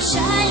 shine.